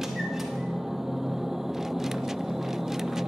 Thank you.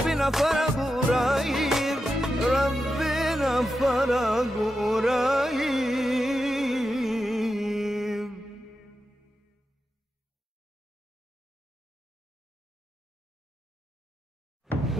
ربنا فرجه قريب ربنا فرجه قريب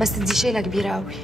بس دي شيلة كبيرة قوي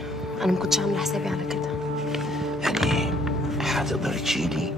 أنا ما كنتش عاملة حسابي على كده. يعني هتقدري تشيلي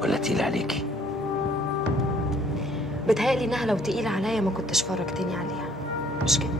ولا تقيل عليكي؟ بتهيألي إنها لو تقيلة عليا ما كنتش فرجتني عليها. مش كده؟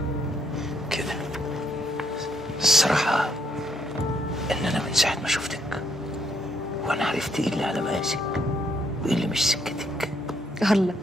الصراحة إن أنا من ساعة ما شفتك وأنا عرفت إيه اللي على مقاسك وإيه اللي مش سكتك. الله.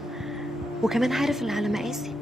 وكمان عارف اللي على مقاسي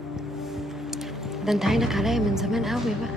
ده أنت عينك عليا من زمان قوي بقى.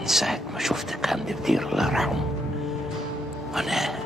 من ساعة ما شفتك عند بدير الله يرحمه وأنا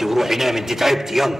دلوقتي وروحي نام أنت تعبتي يلا.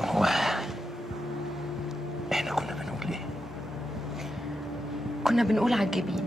هو إحنا كنا بنقول إيه؟ كنا بنقول على الجبين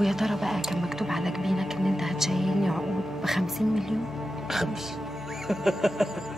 ويا ترى بقى كان مكتوب على جبينك إن أنت هتشيلني عقود ب 50 مليون؟ خمس.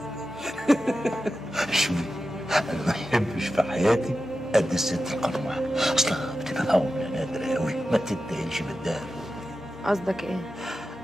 قصدك إيه؟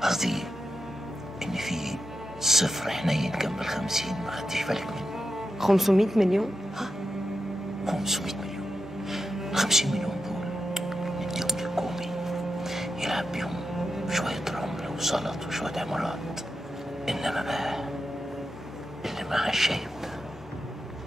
قصدي إن في صفر حنين جنب الخمسين ما خدتش بالك منه. 500 مليون؟ 500 مليون. 50 مليون دول نديهم للكومي يلعب بيهم شوية رمل وسلط وشوية عمارات. إنما بقى اللي مع الشايب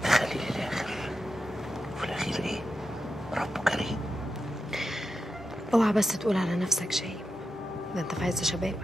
نخليه للآخر وفي الأخير إيه؟ ربه كريم. اوعى بس تقول على نفسك شيء ده انت في عز شبابك.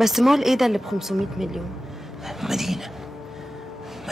بس مال إيه ده اللي ب 500 مليون؟ مدينة.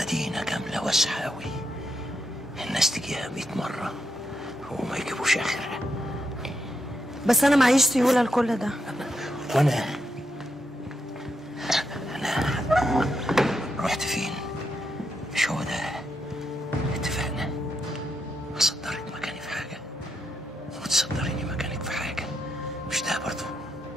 مدينة كاملة واسعة أوي. الناس تجيها 100 مرة وما يجيبوش آخرها. بس أنا معيش سيولة لكل ده. وأنا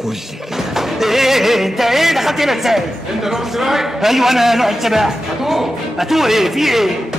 وكل كده إيه انت إيه دخلت هنا إزاي؟ أنت نوع زراعي أيوه أنا نوع السباح هتوه أتوه إيه في إيه؟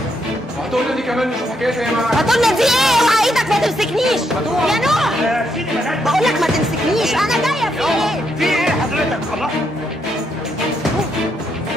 وهتقول دي كمان مش حكايه يا معلم. هتقول لي في إيه؟ اوعى إيدك ما تمسكنيش. يا نوح. بقول لك ما تمسكنيش. أنا جاية في إيه؟ في إيه؟ حضرتك خلاص.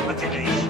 ما تقلقيش.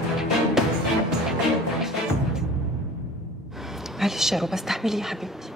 معلش يا روبا استحملي يا حبيبتي.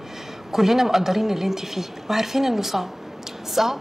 كلنا مقدرين اللي انت فيه وعارفين انه صعب. صعب؟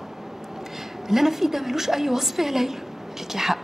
اللي أنا فيه ده ملوش أي وصف يا ليلى. ليكي حق.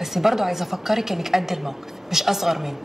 بس برضه عايزة أفكرك إنك قد الموقف مش أصغر منه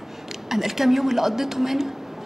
أنا الكام يوم اللي قضيتهم هنا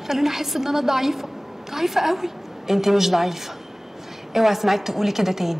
خلوني أحس إن أنا ضعيفة ضعيفة قوي. أنت مش ضعيفة. اوعي اسمعك تقولي كده تاني.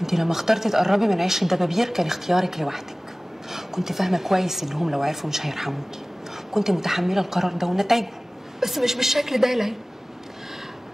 أنت لما اخترتي تقربي من عيش الدبابير كان اختيارك لوحدك. كنت فاهمة كويس إنهم لو عرفوا مش هيرحموكي. كنت متحملة القرار ده ونتائجه بس مش بالشكل ده يا ليلى.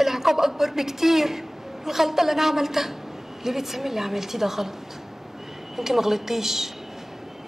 العقاب أكبر بكتير من الغلطة اللي أنا عملتها. ليه بتسمي اللي عملتيه ده غلط؟ انت ما غلطتيش.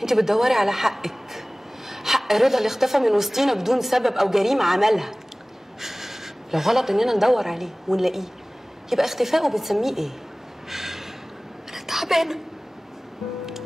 انت بتدوري على حقك. حق رضا اللي اختفى من وسطينا بدون سبب أو جريمة عملها. لو غلط إننا ندور عليه ونلاقيه يبقى اختفائه بتسميه إيه؟ أنا تعبانة.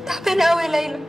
تعبانة قوي يا ليلى.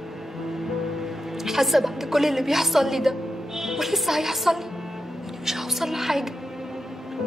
حاسة بعد كل اللي بيحصل لي ده. ولسه هيحصل لي. اني مش هوصل لحاجة.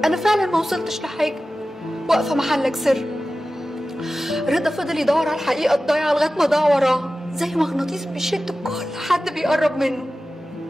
أنا فعلا ما وصلتش لحاجة. واقفة محلك سر. رضا فضل يدور على الحقيقة الضايعة لغاية ما ضاع وراها زي مغناطيس بيشد كل حد بيقرب منه.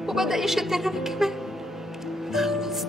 وبدأ يشدني أنا كمان. خلاص.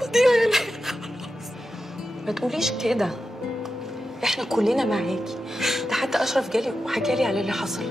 بضيع يا ليلى ما تقوليش كده. إحنا كلنا معاكي. ده حتى أشرف جالي وحكالي على اللي حصل.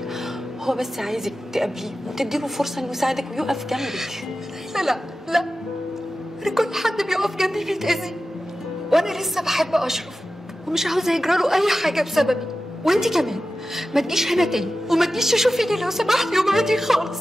هو بس عايزك تقابليه وتديله فرصة إنه يساعدك ويقف جنبك. لا لا لا. كل حد بيقف جنبي بيتأذي وأنا لسه بحب أشرف. ومش عاوزة يجرى له أي حاجة بسببي. وأنت كمان. ما تجيش هنا تاني. وما تجيش تشوفيني لو سمحتي وبعدي خالص.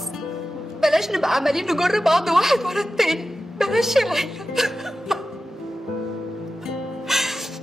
بلاش نبقى عمالين نجر بعض واحد ورا التاني. بلاش يا ليلى.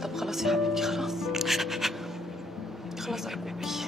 طب خلاص يا حبيبتي خلاص. خلاص ارجوكي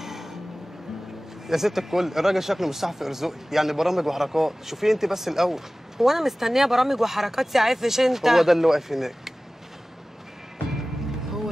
يا ست الكل الراجل شكله مش صح في أرزقي. يعني برامج وحركات. شوفيه أنت بس الأول. وأنا مستنية برامج وحركات يا عفش أنت. هو ده اللي واقف هناك. هو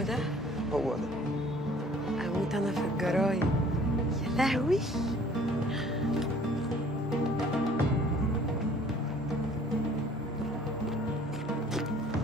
ده? هو ده. أموت أنا في الجرايد يا لهوي.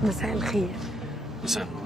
مساء الخير. مساء النور.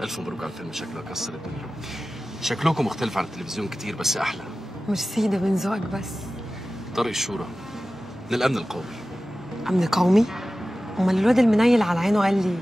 ألف مبروك على الفيلم. شكله كسر الدنيا. شكلكم مختلف عن التلفزيون كتير بس أحلى. ميرسي ده من ذوقك بس. طارق الشورى للأمن القومي. أمن قومي؟ أمال الواد المنيل على عينه قال لي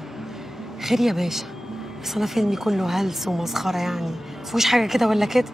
خير يا باشا. بس أنا فيلمي كله هلس ومسخرة يعني. مفيهوش حاجة كده ولا كده؟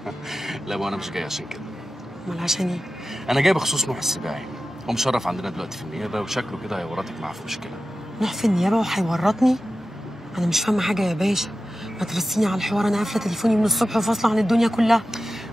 لا وأنا مش جاي عشان كده. أمال عشان إيه؟ أنا جاي بخصوص نوح السباعي. هو مشرف عندنا دلوقتي في النيابة وشكله كده هيورطك معاه في مشكلة. نروح في النيابة وهيورطني؟ أنا مش فاهمة حاجة يا باشا. ما ترسيني على الحوار أنا قافلة تليفوني من الصبح وفاصلة عن الدنيا كلها.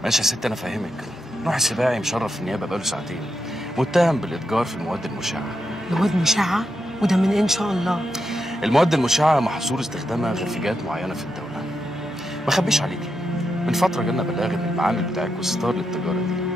ماشي يا ست أنا فاهمك. نوح السباعي مشرف في النيابة بقاله ساعتين. متهم بالإتجار في المواد المشعة. مواد مشعة؟ وده من إيه إن شاء الله؟ المواد المشعة محظور استخدامها غير في جهات معينة في الدولة. ما اخبيش عليكي من فترة جالنا بلاغ إن المعامل بتاعك ستار للتجارة دي.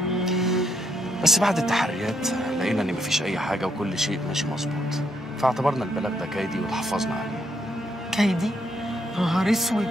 بس بعد التحريات لقينا إن مفيش أي حاجة وكل شيء ماشي مظبوط. فاعتبرنا البلاغ ده كيدي وتحفظنا عليه. كايدي؟ نهار أسود.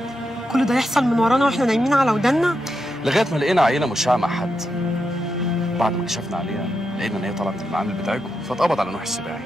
كل ده يحصل من ورانا وإحنا نايمين على ودنا لغاية ما لقينا عينة مشعة مع حد. بعد ما كشفنا عليها لقينا إن هي طالعه من المعامل بتاعكم فاتقبض على نوح السباعي.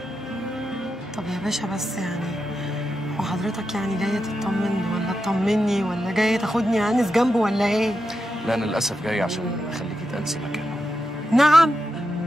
طب يا باشا بس يعني هو حضرتك يعني جاية تطمن ولا تطمني ولا جاية تاخدني أنس جنبه ولا إيه؟ لا أنا للأسف جاي عشان اخليكي تنسي مكانه. نعم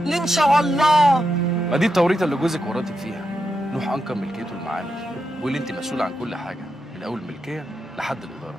إن شاء الله. ما دي التوريطة اللي جوزك ورطك فيها. نوح أنكر ملكيته المعامل واللي أنت مسؤوله عن كل حاجة من أول الملكيه لحد الإدارة.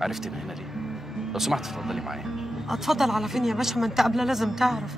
عرفت أنا هنا ليه؟ لو سمحت اتفضلي معايا. أتفضل على فين يا باشا؟ ما أنت قبل لازم تعرف.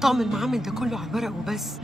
طقم المعامل ده كله عبارة وبس.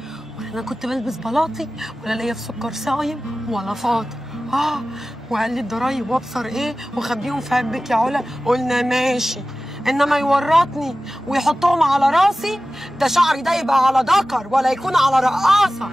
أنا كنت بلبس بلاطي ولا ليا في سكر صايم ولا فاضي. آه وقال لي الضرايب وابصر إيه واخبيهم في عبك يا علا. قلنا ماشي. إنما يورطني ويحطهم على راسي ده شعري ده يبقى على ذكر ولا يكون على رقاصة.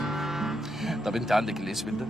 طب أنت عندك يثبت ده؟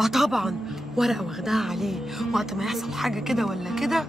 آه طبعا. ورقة واخداها عليه. وقت ما يحصل حاجة كده ولا كده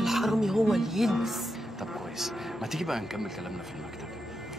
الحرامي هو اللي يلبس. طب كويس. ما تيجي بقى نكمل كلامنا في المكتب.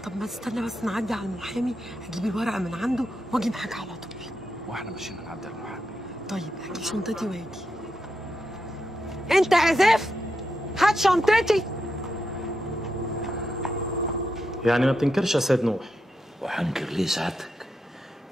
طب ما تستنى بس نعدي على المحامي أجيب الورقة من عنده واجي معاك على طول. وإحنا ماشيين هنعدي على المحامي. طيب هجيب شنطتي واجي. انت عزاف هات شنطتي. يعني ما بتنكرش يا سيد نوح؟ وحنكر ليه سعادتك؟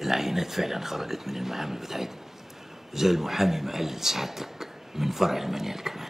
العينات فعلا خرجت من المعامل بتاعتنا. زي المحامي ما قال لسعادتك من فرع المنيال كمان.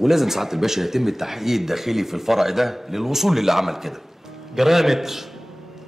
ولازم سعادة الباشا يتم التحقيق الداخلي في الفرع ده للوصول للي عمل كده. جرايه متر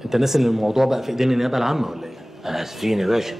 انت ناسي إن الموضوع بقى في إيدين النيابة العامة ولا إيه؟ آسفين يا باشا.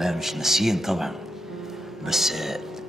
لا مش ناسيين طبعا. بس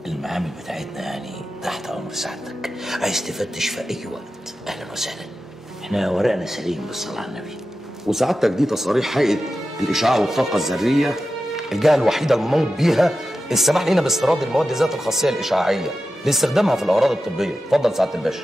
المعامل بتاعتنا يعني تحت أمر سعادتك. عايز تفتش في أي وقت. أهلا وسهلا. إحنا ورقنا سليم بالصلاة على النبي. وسعادتك دي تصاريح هيئه الإشعاع والطاقة الذرية. الجهة الوحيدة المنوط بيها. السماح لنا باستيراد المواد ذات الخاصية الإشعاعية لاستخدامها في الأغراض الطبية. اتفضل سعادة الباشا.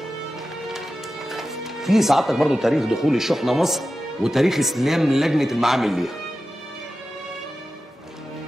في سعادتك برضو تاريخ دخول الشحنة مصر وتاريخ استلام لجنة المعامل ليها.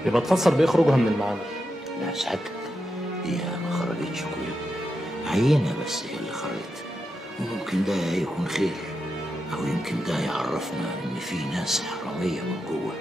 يبقى تفسر بإيه خروجها من المعامل؟ لا سعادتك. هي ما خرجتش كلها عينة بس هي اللي خرجت. وممكن ده يكون خير أو يمكن ده يعرفنا إن في ناس حرامية من جوه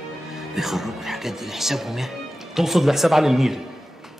بيخرجوا الحاجات دي لحسابهم يعني. تقصد لحساب علي الميري؟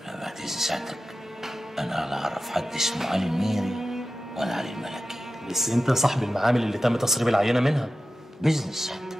لا بعد إذن سعادتك أنا لا أعرف حد اسمه علي الميري ولا علي الملكي. بس انت صاحب المعامل اللي تم تسريب العينة منها. business سعادتك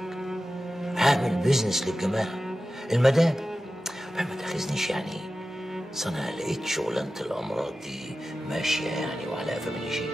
عامل business للجماعة المدام. ما تاخذنيش يعني. بس أنا لقيت شغلانة الأمراض دي ماشية يعني وعلى قفا من يشيل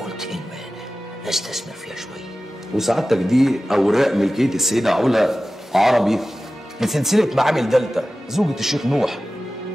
قلت إيه المانع؟ نستثمر فيها شوية. وسعادتك دي أوراق ملكيه السيدة علا عربي. لسلسله معامل دلتا زوجة الشيخ نوح.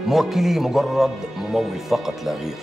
موكلي مجرد ممول فقط لا غير.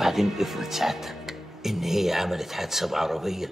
بعدين افرض سعادتك. إن هي عملت حادثة بعربية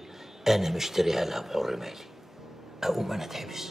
أنا مشتريها لها بحر مالي. أقوم أنا أتحبس.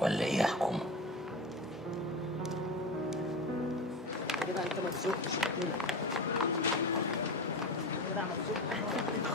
ولا إيه يحكم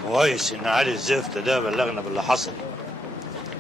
كويس إن علي الزفت ده بلغنا باللي حصل.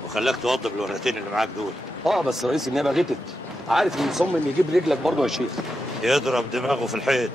وخلاك توضب الورقتين اللي معاك دول. آه بس رئيس النيابة غتت عارف إنه مصمم يجيب رجلك برضه يا شيخ. يضرب دماغه في الحيط.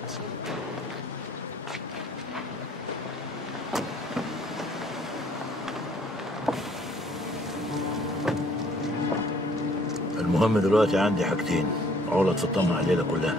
المهم دلوقتي عندي حاجتين. عقله تفطمها على الليلة كلها.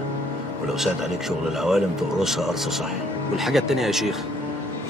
ولو ساعد عليك شغل العوالم تقرصها قرص صح والحاجة التانية يا شيخ؟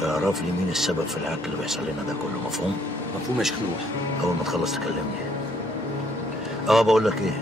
تعرف لي مين السبب في العك اللي بيحصل لنا ده كله؟ مفهوم؟ مفهوم يا شيخ نوح. أول ما تخلص تكلمني. آه بقول لك إيه؟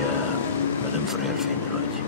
يا مدام فريال فين دلوقتي؟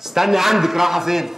استني عندك راحة فين؟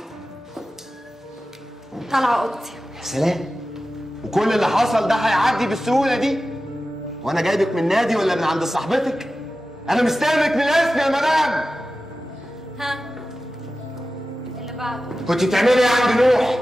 طالعة أوضتي. يا سلام. وكل اللي حصل ده هيعدي بالسهولة دي؟ وأنا جايبك من نادي ولا من عند صاحبتك؟ أنا مستلمك من الاسم يا مدام. ها؟ اللي بعده. كنت بتعملي إيه عند نوح؟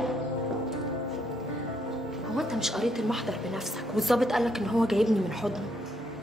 هو أنت مش قريت المحضر بنفسك؟ والظابط قالك إن هو جايبني من حضنه.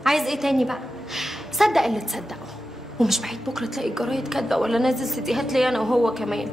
عايز إيه تاني بقى؟ صدق اللي تصدقه. ومش بعيد بكرة تلاقي الجرايد كاتبة ولا نازل سيديهات ليا أنا وهو كمان.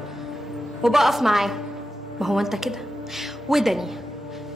وبقف معاه. ما هو انت كده. ودني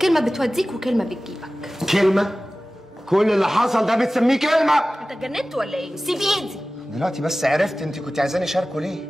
كلمة بتوديك وكلمة بتجيبك. كلمة؟ كل اللي حصل ده بتسميه كلمة؟ انت اتجننت ولا إيه؟ سيب ايدي. دلوقتي بس عرفت انت كنت عايزاني اشاركه ليه.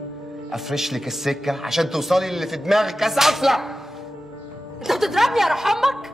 افرش لك السكة عشان توصلي اللي في دماغك يا سافله انت بتضربني يا روح أمك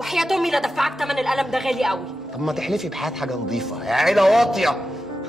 وحياة أمي لا دفعك تمن القلم ده غالي قوي. طب ما تحلفي بحياة حاجة نظيفة يا عيلة واطية.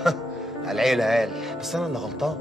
العيلة قال. بس أنا اللي غلطان.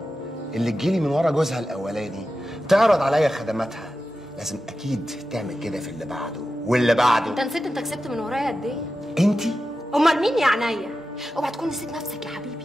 اللي تجيلي من ورا جوزها الأولاني. تعرض عليا خدماتها. لازم أكيد تعمل كده في اللي بعده. واللي بعده؟ انت نسيت انت كسبت من ورايا قد إيه؟ انتي أمال مين يا عينيا؟ أوعى تكون نسيت نفسك يا حبيبي.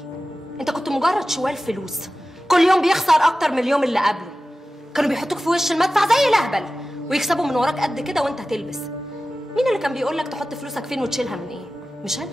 أنت كنت مجرد شوال فلوس. كل يوم بيخسر أكتر من اليوم اللي قبله. كانوا بيحطوك في وش المدفع زي الأهبل. ويكسبوا من وراك قد كده وأنت تلبس مين اللي كان بيقول لك تحط فلوسك فين وتشيلها من إيه؟ مش أنا.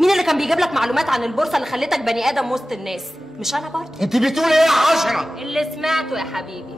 مين اللي كان بيجيب لك معلومات عن البورصة اللي خلتك بني آدم وسط الناس؟ مش أنا برضه. أنت بتقولي إيه يا حشره اللي سمعته يا حبيبي.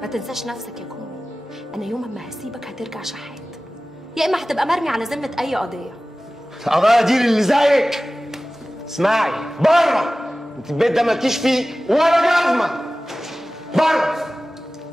ما تنساش نفسك يا كومي. أنا يوم ما هسيبك هترجع شحات. يا إما هتبقى مرمي على ذمة أي قضية. قضايا دي اللي زيك. اسمعي بره. أنت البيت ده مالكيش فيه ولا جزمة. بره.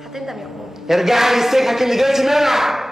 هتندم يا كومي. ارجعي لسكك اللي جايتي منها.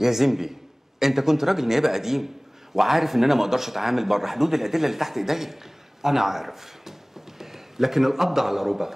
يا زنبي أنت كنت راجل نيابه قديم وعارف إن أنا ما أقدرش أتعامل بره حدود الأدلة اللي تحت إيديا. أنا عارف. لكن القبض على ربا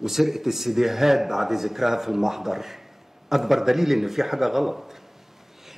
وسرقة السيديهات بعد ذكرها في المحضر أكبر دليل إن في حاجة غلط.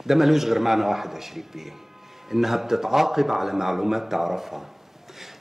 ده ملوش غير معنى واحد يا شريف بيه إنها بتتعاقب على معلومات تعرفها.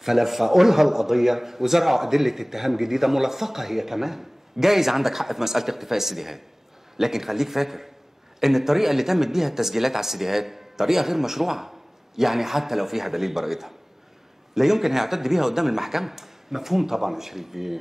فلفقوا لها القضية وزرعوا أدلة اتهام جديدة ملفقة هي كمان. جايز عندك حق في مسألة اختفاء السيديهات لكن خليك فاكر إن الطريقة اللي تمت بيها التسجيلات على السيديهات طريقة غير مشروعة يعني حتى لو فيها دليل براءتها لا يمكن هيعتد بيها قدام المحكمة. مفهوم طبعا يا شريف. بيه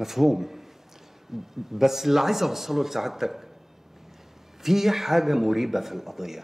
مفهوم. بس اللي عايز أوصله لسعادتك في حاجة مريبة في القضية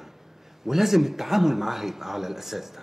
ولازم التعامل معاها يبقى على الأساس ده.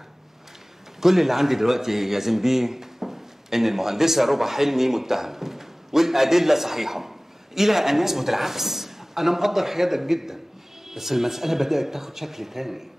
كل اللي عندي دلوقتي يا زنبي إن المهندسة ربع حلمي متهمه والأدلة صحيحة إلى أن يثبت العكس. أنا مقدر حيادك جدا بس المسألة بدأت تاخد شكل تاني.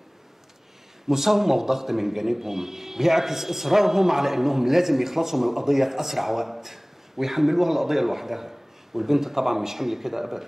مساومة وضغط من جانبهم بيعكس إصرارهم على إنهم لازم يخلصوا من القضية في أسرع وقت ويحملوها القضية لوحدها. والبنت طبعا مش حمل كده ابدا.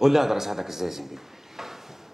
قول لي أقدر أساعدك إزاي يا زنبي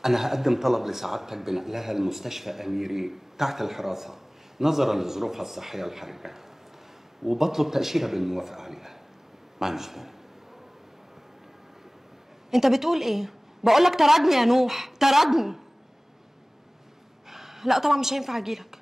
أنا هقدم طلب لسعادتك بنقلها لمستشفى أميري تحت الحراسة نظرا لظروفها الصحية الحرجة وبطلب تأشيرة بالموافقة عليها. ما عنديش مانع. أنت بتقول إيه؟ بقول لك طردني يا نوح طردني لا طبعا مش هينفع أجيلك.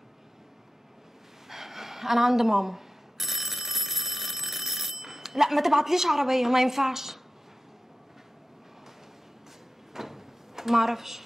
أنا عند ماما. لا ما تبعتليش عربية ما ينفعش. ما أعرفش.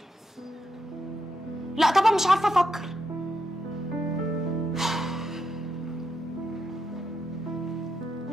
لا طبعا مش عارفة أفكر.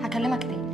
هكلمك تاني.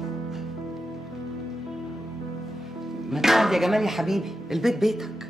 ما تقعد يا جمال يا حبيبي البيت بيتك.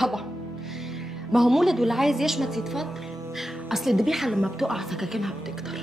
طبعا. ما هو مولد واللي عايز يشمت يتفضل. أصل الذبيحة لما بتقع سكاكينها بتكتر.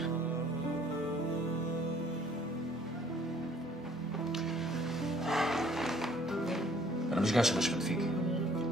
أنا مش جاي عشان أشمت فيكي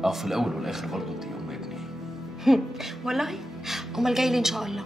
أه في الأول والآخر برضه أنت أم ابني. والله؟ أمال جاي لي إن شاء الله؟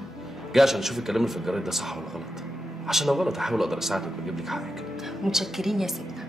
جاي عشان أشوف الكلام اللي في الجرايد ده صح ولا غلط. عشان لو غلط احاول أقدر أساعدك وأجيب لك حقك. متشكرين يا سيدنا.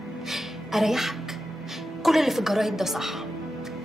أريحك. كل اللي في الجرايد ده صح.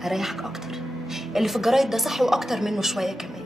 أريحك أكتر. اللي في الجرايد ده صح وأكتر منه شوية كمان.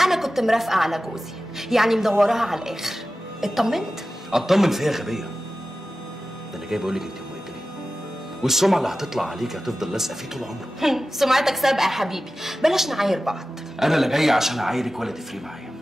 أنا كنت مرافقة على جوزي يعني مدوراها على الآخر. اطمنت؟ أطمن فيا غبية. ده أنا جاي بقول لك أنت ام والسمعة اللي هتطلع عليك هتفضل لازقة فيه طول عمرك. سمعتك سابقة يا حبيبي. بلاش نعاير بعض. أنا لا جاي عشان أعايرك ولا تفرقي معايا.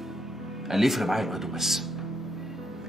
اللي يفرق معايا الواد وبس.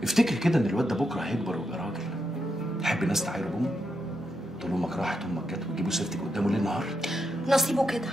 افتكري كده إن الواد ده بكرة هيكبر ويبقى راجل. تحب الناس تعايره بأمه؟ تقول أمك راحت أمك جت وتجيبوا سيرتك قدامه ليل نهار. نصيبه كده.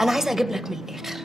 أنا عايزة أجيب لك من الآخر.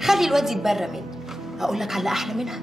خلي الواد يتبرى مني. أقول لك على أحلى منها.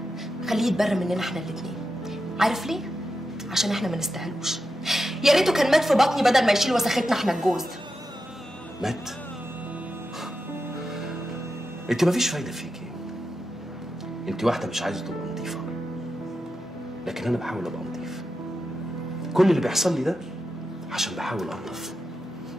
خليه يتبرى مننا إحنا الاتنين. عارف ليه؟ عشان إحنا ما نستاهلوش. يا ريته كان مات في بطني بدل ما يشيل وسختنا إحنا الجوز. مات؟ أنت مفيش فايدة فيكي. أنت واحدة مش عايزة تبقى نظيفة. لكن أنا بحاول أبقى نظيف. كل اللي بيحصل لي ده عشان بحاول انضف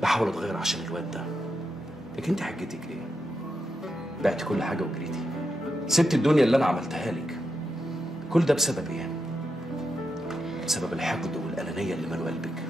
بحاول أتغير عشان الواد ده. لكن انت حجتك إيه؟ بعتي كل حاجة وجريتي. سبت الدنيا اللي أنا عملتها لك. كل ده بسبب إيه؟ بسبب الحقد والأنانية اللي مالوا قلبك.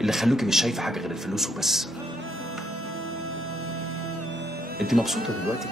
اللي خلوكي مش شايفة حاجة غير الفلوس وبس. انت مبسوطة دلوقتي؟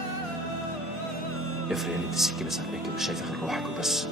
افرق اللي السكينه سرقاكي ومش شايفة غير روحك وبس.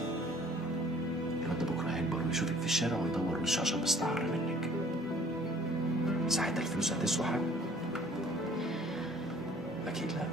الواد بكرة هيكبر ويشوفك في الشارع ويدور وشه عشان بيستعر منك. ساعتها الفلوس هتسوى حاجة. أكيد لا.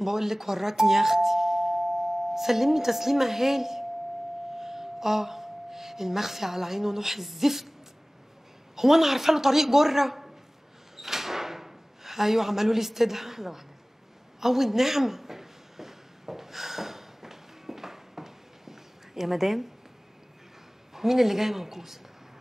بقول لك ورطني يا أختي. سلمني تسليمة هالي آه المخفي على عينه نوح الزفت. هو أنا عارفة له طريق جرة؟ أيوه عملوا لي استدعاء. أو النعمة. يا مدام. مين اللي جاي موكوس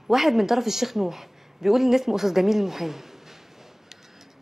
واحد من طرف الشيخ نوح. بيقول إن اسمه أستاذ جميل المحامي.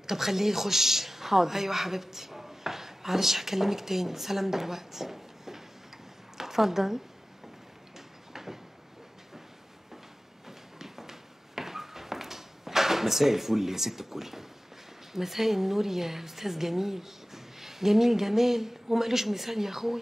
طب خليه يخش. حاضر. أيوه حبيبتي. معلش هكلمك تاني. سلام دلوقتي. اتفضل. مساء الفل يا ست الكل. مساء النور يا أستاذ جميل. جميل جمال ومالوش مثال يا أخويا؟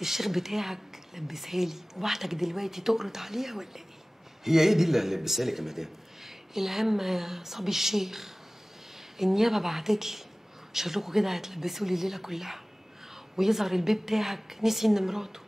الشيخ بتاعك لبسها لي وبعتك دلوقتي تقرط عليها ولا إيه؟ هي إيه دي اللي هلبسها لك يا مدام؟ العم يا صبي الشيخ النيابة بعتت لي شكلكوا كده هتلبسوا لي الليلة كلها. ويظهر البيت بتاعك نسي ان مراته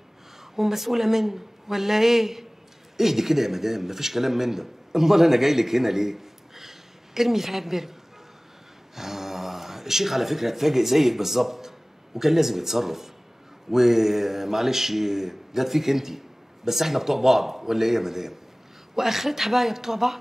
ومسؤولة منه ولا إيه؟ إيه دي كده يا مدام؟ مفيش كلام من ده. امال أنا جاي لك هنا ليه؟ ارمي في عيب برمي آه الشيخ على فكرة اتفاجئ زيك بالظبط وكان لازم يتصرف. ومعلش جت فيك انت بس إحنا بتوع بعض ولا إيه يا مدام؟ وآخرتها بقى يا بتوع بعض؟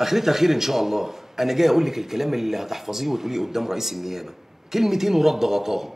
آخرتها خير إن شاء الله. أنا جاي أقول لك الكلام اللي هتحفظيه وتقوليه قدام رئيس النيابة. كلمتين ورد غطاهم.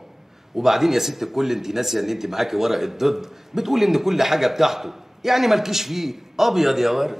وبعدين يا ست الكل انت ناسية إن انت معاكي ورقة ضد بتقول إن كل حاجة بتاعته. يعني مالكيش فيه. أبيض يا ورد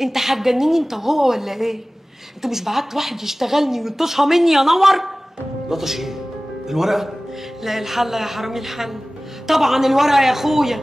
انت هتجنني انت وهو ولا إيه؟ أنتوا مش بعت واحد يشتغلني ويطشها مني يا نور؟ لطش إيه الورقة؟ لا الحل يا حرامي الحل. طبعا الورقة يا أخويا.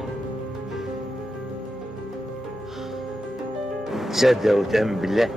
تصدق وتأمن بالله.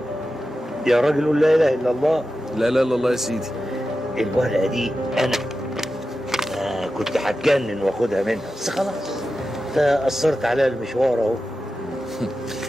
يا راجل قول لا إله إلا الله. لا لا إلا الله يا سيدي. الورقة دي أنا آه كنت هتجنن واخدها منها. بس خلاص أنت قصرت عليها المشوار أهو.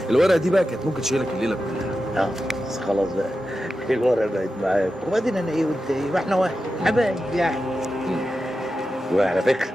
الورقة دي بقى كانت ممكن تشيلك الليلة كلها. آه بس خلاص بقى. الورقة بقت معاك. وبعدين أنا إيه وأنت إيه؟ ما إحنا واحد. حبايب يعني. وعلى فكرة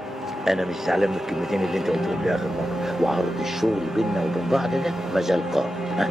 أنا مش زعلان من الكلمتين اللي أنت قلتهم لي آخر مرة. وعرض الشغل بيننا وبين بعض ده ما زال قائم ها؟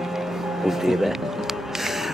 قلت إيه بقى؟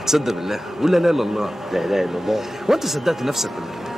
تصدق بالله؟ قول لا إله إلا الله. لا إله إلا الله. وأنت صدقت نفسك ولا إيه؟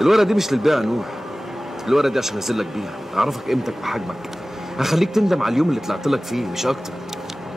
الورقة دي مش للبيع يا نوح. الورقة دي عشان انزلك بيها. أعرفك قيمتك وحجمك هخليك تندم على اليوم اللي طلعت لك فيه مش أكتر.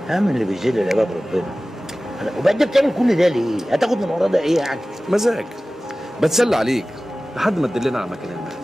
اهم اللي بيذل العباد ربنا. أنا- وبعدين بتعمل كل ده ليه؟ هتاخد من وراه ده إيه يعني؟ مزاج. بتسلى عليك لحد ما تدلنا على مكان المهدي.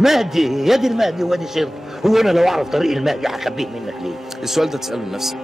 مهدي؟ يا دي المهدي وادي سرت هو أنا لو أعرف طريق المهدي هخبيه منك ليه؟ السؤال ده تسأله لنفسك.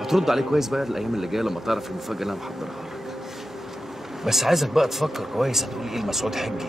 هترد عليه كويس بقى الأيام اللي جاية لما تعرف المفاجأة اللي أنا محضرها لك. بس عايزك بقى تفكر كويس هتقول إيه لمسعود حجي؟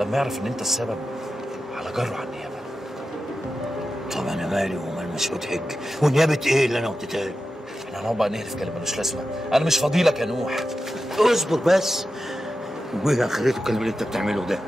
لما يعرف إن أنت السبب على جره على النيابه طب أنا مالي ومال مسعود حج ونيابة إيه اللي أنا قلتها؟ إحنا هنقعد بقى نهرف كلام ملوش لازمة. أنا مش فاضيلك يا نوح. اصبر بس. وإيه آخرته الكلام اللي أنت بتعمله ده؟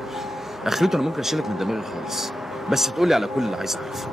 آخرته أنا ممكن أشيلك من دماغي خالص. بس تقولي على كل اللي عايز أعرفه.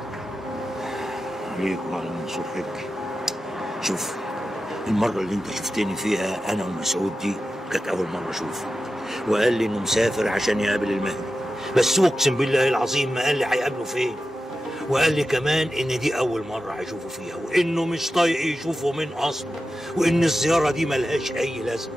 عليك وعلى منصور حج شوف المرة اللي أنت شفتني فيها أنا ومسعود دي كانت أول مرة أشوفه. وقال لي إنه مسافر عشان يقابل المهدي. بس أقسم بالله العظيم ما قال لي هيقابله فين؟ وقال لي كمان إن دي أول مرة هيشوفه فيها وإنه مش طايق يشوفه من أصله وإن الزيارة دي ملهاش أي لازمة.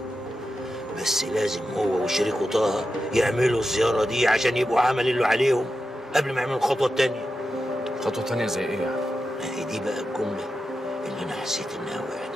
بس لازم هو وشريكه طه يعملوا الزيارة دي عشان يبقوا عمل اللي عليهم قبل ما يعملوا الخطوه التانيه خطوة تانية زي إيه يعني؟ ما هي دي بقى الجملة اللي أنا حسيت إنها وقعت.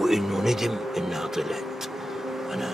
وإنه ندم إنها طلعت. أنا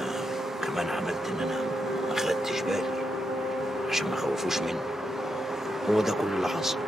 كمان عملت إن أنا ما خدتش بالي عشان ما اخوفوش مني. هو ده كل اللي حصل.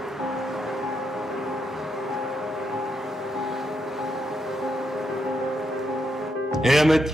إيه يا متر؟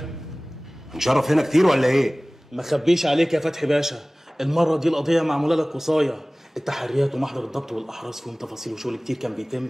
نشرف هنا كتير ولا إيه؟ ما خبيش عليك يا فتحي باشا. المرة دي القضية معمولة لك وصاية التحريات ومحضر الضبط والأحراز فيهم تفاصيل وشغل كتير كان بيتم.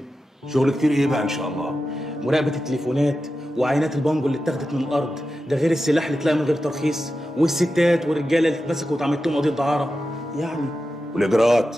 شغل كتير إيه بقى إن شاء الله؟ مراقبة التليفونات وعينات البانجو اللي اتاخدت من الأرض. ده غير السلاح اللي اتلاقى من غير ترخيص. والستات والرجالة اللي اتمسكوا واتعملت لهم قضية دعارة. يعني والإجراءات؟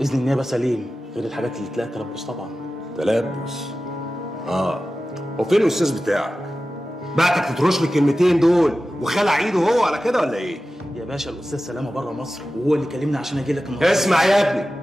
إذن النيابة سليم غير الحاجات اللي تلاقي تلبس طبعا. تلبس؟ آه. وفين الأستاذ بتاعك؟ بعتك تترش لي الكلمتين دول وخلع إيده هو على كده ولا إيه؟ يا باشا الأستاذ سلامة بره مصر وهو اللي كلمني عشان أجي لك النهارده. اسمع يا ابني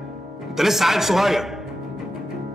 أنت لسه عيل صغير.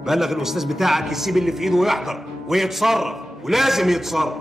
بلغ الأستاذ بتاعك يسيب اللي في إيده ويحضر ويتصرف ولازم يتصرف.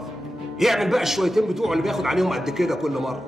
يعمل بقى الشويتين بتوعه اللي بياخد عليهم قد كده كل مرة.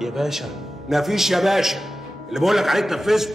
يا باشا. مفيش يا باشا. اللي بقول لك عليه تنفذه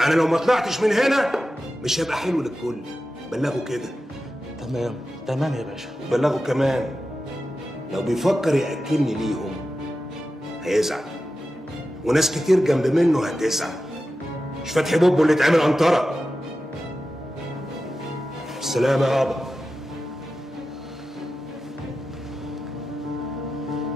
أنا لو ما طلعتش من هنا مش هيبقى حلو للكل. بلغه كده. تمام. تمام يا باشا. بلغه كمان. لو بيفكر يأكلني ليهم هيزعل. وناس كتير جنب منه هتزعل. مش فتحي بوبو اللي اتعمل عنترة. السلامة يابا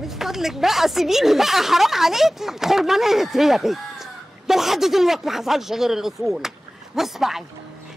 من فضلك بقى سيبيني بقى حرام عليك. حرمانية هي يا بنت. ده لحد دلوقتي ما حصلش غير الأصول. واسمعي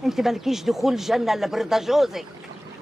أنت مالكيش دخول الجنه إلا برضا جوزك.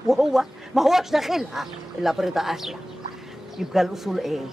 وهو ما هوش داخلها إلا برضا اهله يبقى الأصول إيه؟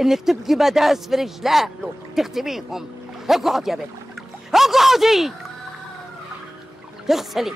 إنك تبقي مداس في رجل اهله تختميهم. اقعد يا بنت. اقعدي! تغسلي.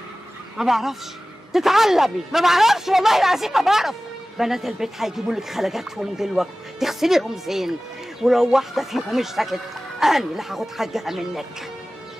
ما بعرفش. تتعلمي. ما بعرفش والله العظيم ما بعرف. بنات البيت هيجيبوا لك خلقاتهم دلوقتي. تغسليهم زين. ولو واحدة فيهم اشتكت. أنا اللي هاخد حقها منك.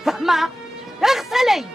فاهمه اغسلي!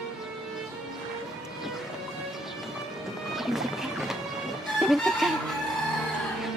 يا بنت الكلب.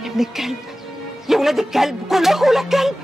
يا ابن الكلب. يا ولاد الكلب كلكم ولاد كلب.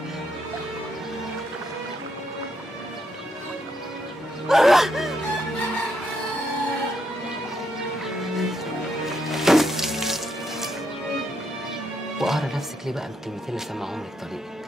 وقهر نفسك ليه بقى من الكلمتين اللي سمعهم لك طريقك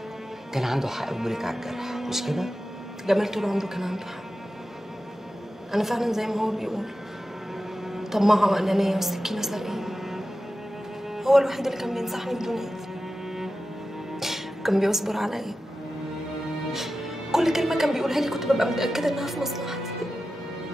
كان عنده حق يقولك على الجرح مش كده؟ جمال طول عمره كان عنده حق. أنا فعلا زي ما هو بيقول. طماعة وأنانية والسكينة سرقين هو الوحيد اللي كان بينصحني بدنيتي وكان بيصبر عليا. كل كلمة كان بيقولها لي كنت ببقى متأكدة إنها في مصلحتي.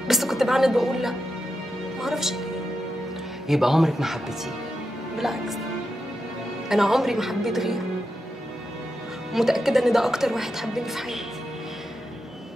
بس كنت بعند بقول لا. معرفش ليه. يبقى عمرك ما حبيتيه. بالعكس. أنا عمري ما حبيت غيره. ومتأكدة إن ده أكتر واحد حبني في حياتي.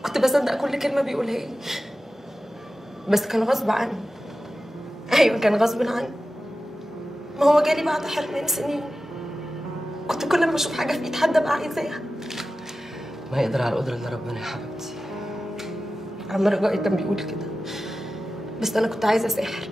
كنت بصدق كل كلمة بيقولها لي. بس كان غصب عني. أيوة كان غصب عني. ما هو جالي بعد حرمان سنين. كنت كل ما أشوف حاجة في إيد حد أبقى عايزاها. ما يقدر على القدرة الا ربنا يا حبيبتي. عم رجائي كان بيقول كده. بس أنا كنت عايزة ساحر.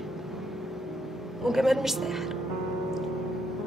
وجمال مش ساحر.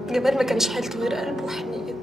جمال ما كانش حالته غير قلبه وحنيته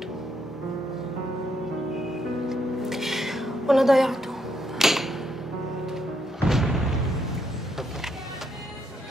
وأنا ضيعته.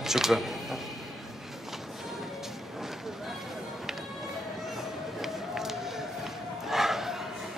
شكرا.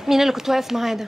مين اللي كنت واقف معاه ده؟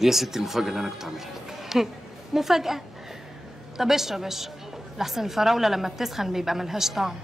دي يا ستي المفاجأة اللي أنا كنت عاملها لك. مفاجأة. طب اشرب اشرب. لحسن الفراولة لما بتسخن بيبقى ملهاش طعم.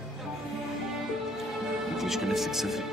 أنت مش كان نفسك تسافري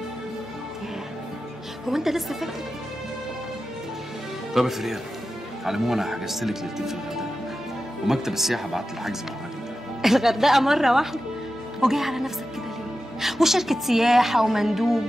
هو أنت لسه فاكر؟ طب فريال على العموم أنا حجزت لك ليلتين في الغردقة ومكتب السياحة بعت لي حجز مع الراجل ده الغردقة مرة واحدة وجاي على نفسك كده ليه؟ وشركة سياحة ومندوب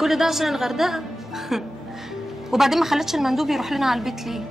كل ده عشان الغردقة وبعدين ما خلتش المندوب يروح لنا على البيت ليه؟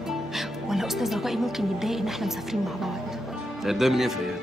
ولا أستاذ رجائي ممكن يتضايق إن إحنا مسافرين مع بعض هتضايق من إيه يا فريال؟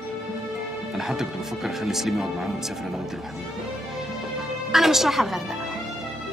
أنا حتى كنت بفكر أخلي سليم يقعد معانا ونسافر أنا وأنت لوحدينا أنا مش رايحة الغردقة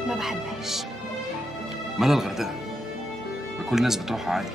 ما بحبهاش مالها الغردقة؟ كل الناس بتروحها عادي.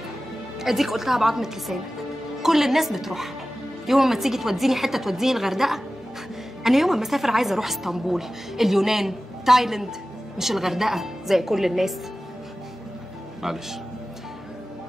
أديك قلتها بعظمه لسانك. كل الناس بتروح. يوم ما تيجي توديني حتة توديني الغردقة أنا يوم ما اسافر عايزة أروح إسطنبول اليونان تايلاند. مش الغردقة زي كل الناس. معلش.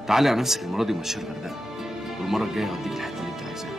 تعالي على نفسك المرة دي ومشي الغردقة. والمرة الجاية هديك الحتة اللي أنت عايزاها.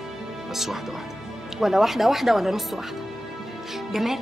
بس واحدة واحدة. ولا واحدة واحدة ولا نص واحدة. جمال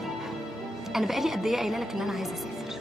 أنا بقالي قد إيه قايلة لك إن أنا عايزة أسافر؟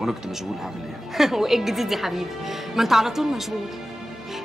وأنا كنت مشغول هعمل إيه؟ وايه الجديد يا حبيبي؟ ما أنت على طول مشغول.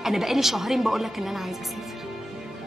أنا بقالي شهرين بقول لك إن أنا عايزة أسافر.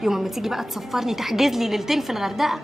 يوم ما تيجي بقى تسفرني تحجز لي ليلتين في الغردقة.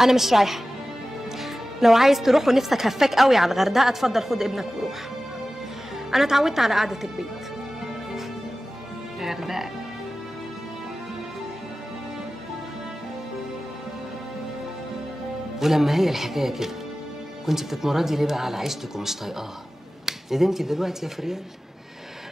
أنا مش رايحة. لو عايز تروح ونفسك هفاك قوي على الغردقة اتفضل خد ابنك وروح. أنا اتعودت على قعدة البيت. غردقه ولما هي الحكاية كده كنت بتتمردي ليه بقى على عيشتك ومش طايقاها؟ ندمتي دلوقتي يا فريال؟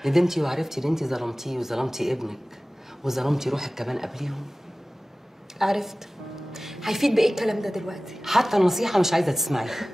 ندمتي وعرفتي ان انت ظلمتيه وظلمتي ابنك وظلمتي روحك كمان قبليهم؟ عرفت. هيفيد بإيه الكلام ده دلوقتي؟ حتى النصيحة مش عايزة تسمعيها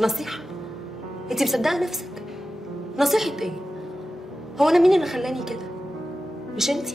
نصيحة؟ انت مصدقة نفسك؟ نصيحة إيه؟ هو أنا مين اللي خلاني كده؟ مش انت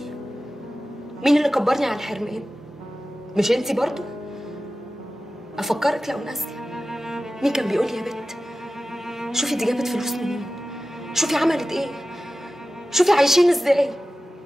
مين اللي كبرني على الحرمان؟ مش انت برضو؟ أفكرك لو ناسية. مين كان بيقول لي يا بت؟ شوفي دي جابت فلوس منين. شوفي عملت إيه. شوفي عايشين إزاي.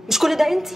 مش كل ده انت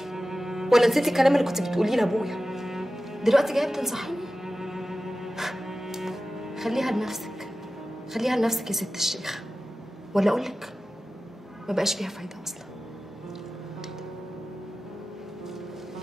ولا نسيتي الكلام اللي كنت بتقوليه لأبويا؟ دلوقتي جاية بتنصحيني؟ خليها لنفسك. خليها لنفسك يا ست الشيخ. ولا أقول لك ما بقاش فيها فايدة أصلا.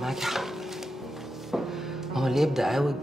معاكي حق. ما هو اللي يبدأ عوج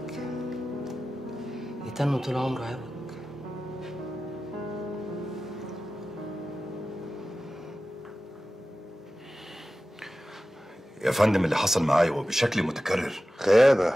يتنه طول عمره عوج يا فندم اللي حصل معايا وبشكل متكرر. خيابة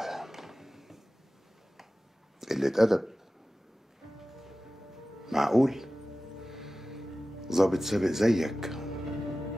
قلة أدب معقول؟ ظابط سابق زيك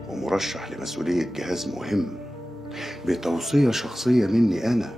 ومرشح لمسؤولية جهاز مهم بتوصية شخصية مني أنا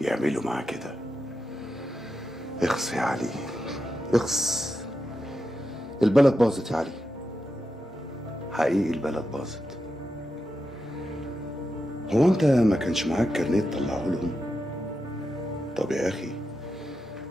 يعملوا معاه كده. اخس يا علي. اخس. البلد باظت يا علي. حقيقي البلد باظت. هو انت ما كانش معاك كارنيه تطلعه لهم؟ طب يا أخي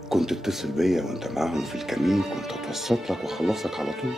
كنت اتصل بيا وأنت معاهم في الكمين كنت اتوسط لك وأخلصك على طول.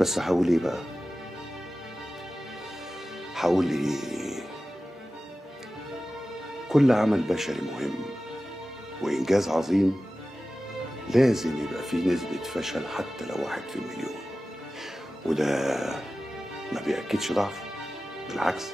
بس هقول إيه بقى؟ هقول إيه كل عمل بشري مهم وإنجاز عظيم لازم يبقى فيه نسبة فشل حتى لو واحد في المليون. وده ما بيأكدش ضعفه. بالعكس.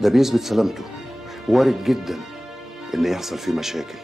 ده بيثبت سلامته. وارد جدا إن يحصل فيه مشاكل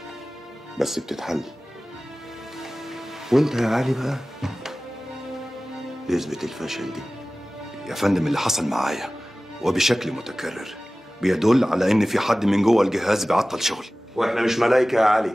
بس بتتحل. وأنت يا علي بقى؟ نسبة الفشل دي. يا فندم اللي حصل معايا وبشكل متكرر. بيدل على إن في حد من جوه الجهاز بيعطل شغلي وإحنا مش ملايكة يا علي.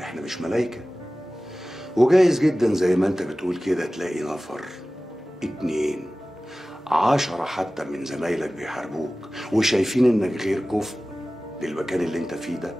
إحنا مش ملايكة. وجايز جدا زي ما أنت بتقول كده تلاقي نفر اتنين عشرة حتى من زمايلك بيحاربوك وشايفين إنك غير كفء للمكان اللي أنت فيه ده.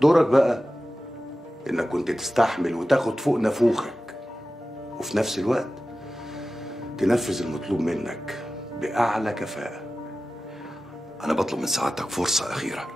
دورك بقى إنك كنت تستحمل وتاخد فوق نافوخك وفي نفس الوقت تنفذ المطلوب منك بأعلى كفاءة. أنا بطلب من سعادتك فرصة أخيرة.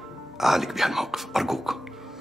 أعالج بيها الموقف. أرجوك.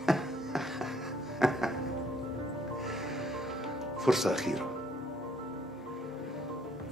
فرصة أخيرة.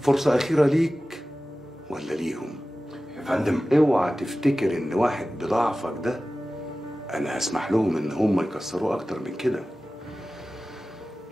فرصة أخيرة ليك ولا ليهم؟ يا فندم. اوعى تفتكر إن واحد بضعفك ده أنا هسمح لهم إن هم يكسروه أكتر من كده.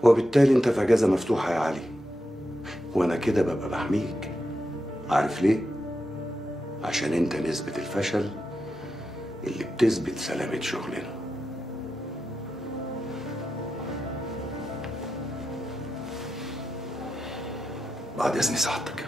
وبالتالي أنت في أجازة مفتوحة يا علي. وأنا كده ببقى بحميك. عارف ليه؟ عشان أنت نسبة الفشل اللي بتثبت سلامة شغلنا. بعد إذن سعادتك.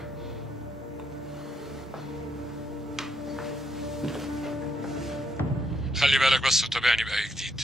خلي بالك بس وتابعني بأي جديد.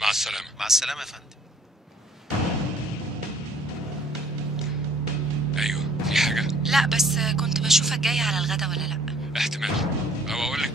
مع السلامة. مع السلامة يا فندم. أيوه في حاجة؟ لا بس كنت بشوفك جاي على الغدا ولا لأ؟ احتمال. أو أقولك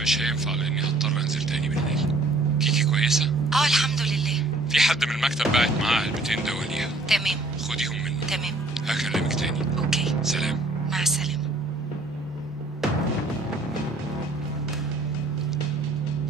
مش هينفع لأني هضطر أنزل تاني بالليل. كيكي كويسة؟ آه الحمد لله. في حد من المكتب باعت معاه علبتين دواء ليها تمام. خديهم منه تمام. هكلمك تاني. أوكي. سلام. مع السلامة.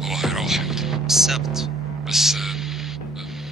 هو هيروح إمتى؟ السبت بس آه،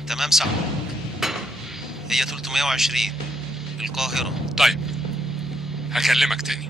تمام صح هي 320 القاهرة طيب. هكلمك تاني.